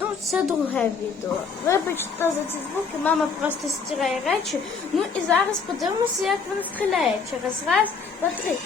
Ну, це друге відео. Вибачте за ці звуки, мама просто стирає речі. Ну і зараз подивимося, як він стріляє. Через раз, два, три.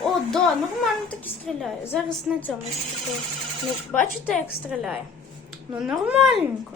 О, да, нормально так стріляє. Зараз на цьому стріляю. Ну, бачите, як стріляє? Ну, нормальненько.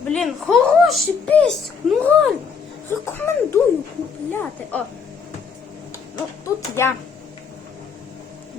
Блін, хороший піснь, ну реально. Рекомендую купляти. О. Ну, тут я.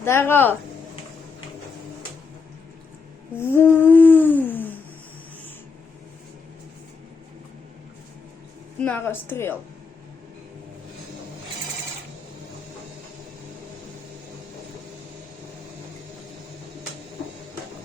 Здорово. На розстріл.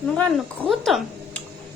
Ну реально круто.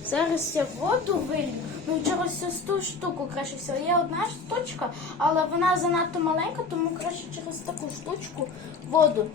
Зараз я воду вилью. Ну через ту штуку краще всього. Є одна штучка, але вона занадто маленька, тому краще через таку штучку воду.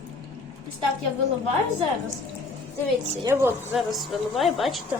Ось так я виливаю зараз. Дивіться, я воду зараз виливаю, бачите?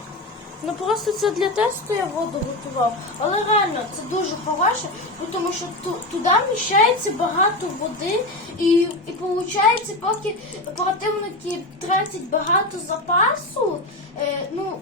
Ну просто це для тесту я воду готував. Але реально це дуже хороше, тому що ту, туди вміщається багато води, і, і виходить, поки противники тратять багато запасу, е, ну,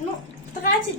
ну, тратять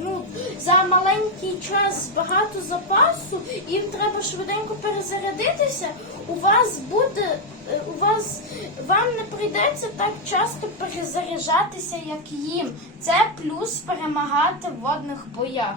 ну, за маленький час багато запасу, їм треба швиденько перезарядитися. У вас буде, е, у вас вам не прийдеться так часто перезаряджатися, як їм. Це плюс перемагати в водних боях.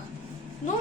Ну,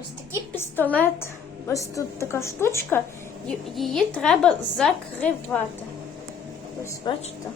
ось такий пістолет, ось тут така штучка, її треба закривати. Ось бачите?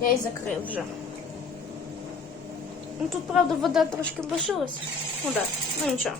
Я її закрив вже. Ну тут, правда, вода трошки лишилась. Ну так, ну нічого.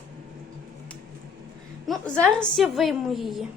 Ну, зараз я вийму її.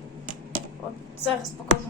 От, зараз покажу.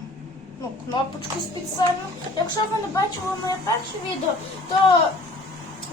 Ну, кнопочку спеціальну. Якщо ви не бачили моє перше відео, то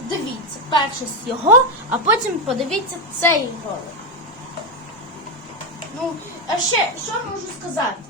дивіться перше з його, а потім подивіться цей ролик. Ну, а ще що можу сказати?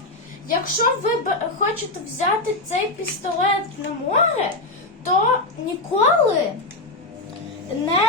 Якщо ви хочете взяти цей пістолет на море, то ніколи не,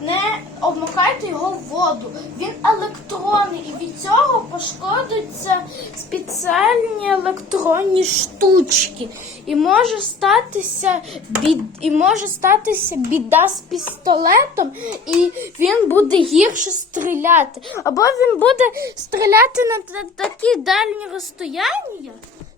не обмикайте його в воду. Він електронний і від цього пошкодуються спеціальні електронні штучки. І може статися бід, і може статися біда з пістолетом, і він буде гірше стріляти. Або він буде стріляти на такі дальні розстояння.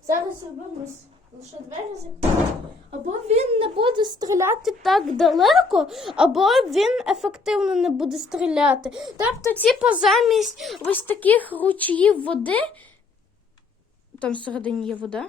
Зараз вимус лише двері закрию. Або він не буде стріляти так далеко, або він ефективно не буде стріляти. Тобто, типу, замість ось таких ручіїв води. Там всередині є вода.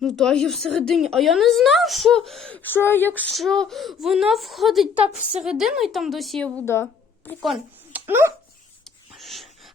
Ну так, є всередині. А я не знав, що, що якщо воно входить так всередину і там досі є вода. Прикольно. Ну,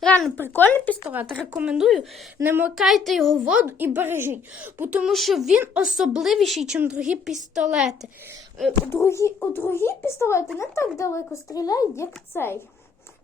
Реально прикольний пістолет. Рекомендую. Не макайте його в воду і бережіть. Тому що він особливіший, ніж другі пістолети. Е, Другі, у другі пістолети не так далеко стріляють, як цей.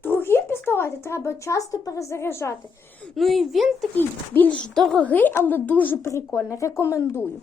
Другі пістолети треба часто перезаряджати. Ну і він такий більш дорогий, але дуже прикольний. Рекомендую.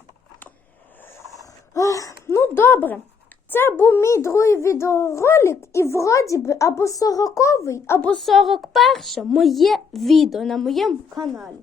Ну, добре. Це був мій другий відеоролик, і вроді би або 40-й, або 41 моє відео на моєму каналі.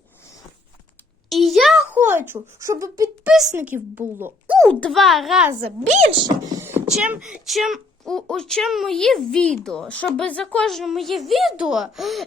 І я хочу, щоб підписників було у два рази більше, чим, чим, у, у, чим моє відео. Щоб за кожне моє відео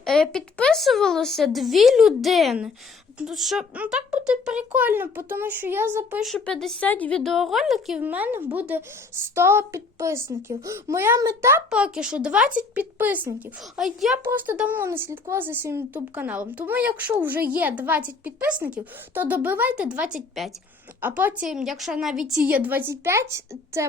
е, підписувалося дві людини. Ну, Щоб, ну так буде прикольно, тому що я запишу 50 відеороликів, в мене буде 100 підписників. Моя мета поки що 20 підписників. А я просто давно не слідкувала за своїм ютуб каналом. Тому якщо вже є 20 підписників, то добивайте 25. А потім, якщо навіть є 25, це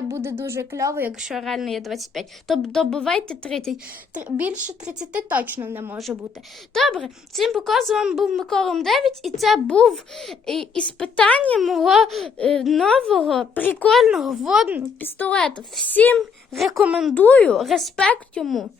буде дуже кльово, якщо реально є 25. То добивайте 30. Тр- Більше 30 точно не може бути. Добре, цим показував був Миколом 9, і це був е, іспитання мого е, нового прикольного водного пістолету. Всім рекомендую, респект йому.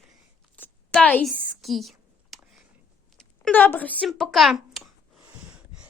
Китайський. Добре, всім пока.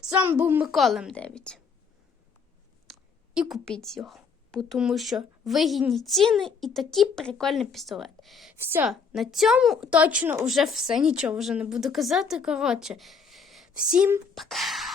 З вами був Миколем 9 і купіть його. Бо Тому що вигідні ціни і такий прикольний пістолет. Все, на цьому точно вже все. Нічого вже не буду казати. Коротше, всім пока!